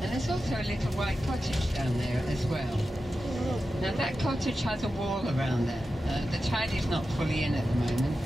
And there's also a little white cottage down there as well. Now that cottage has a wall around it. Uh, the tide is not fully in at the moment.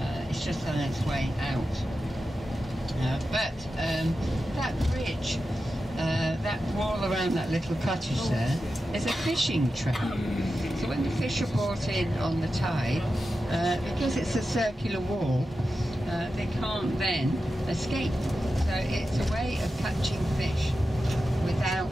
Uh, it's just on its way out. Uh, but um, that bridge, uh, that wall around that little cottage there, is a fishing trap. So when the fish are brought in on the tide, uh, because it's a circular wall, uh, they can't then escape. So it's a way of catching fish without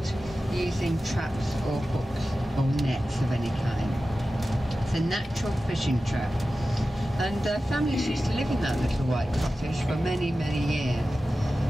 using traps or hooks or nets of any kind. It's a natural fishing trap. And uh, families used to live in that little white cottage for many, many years.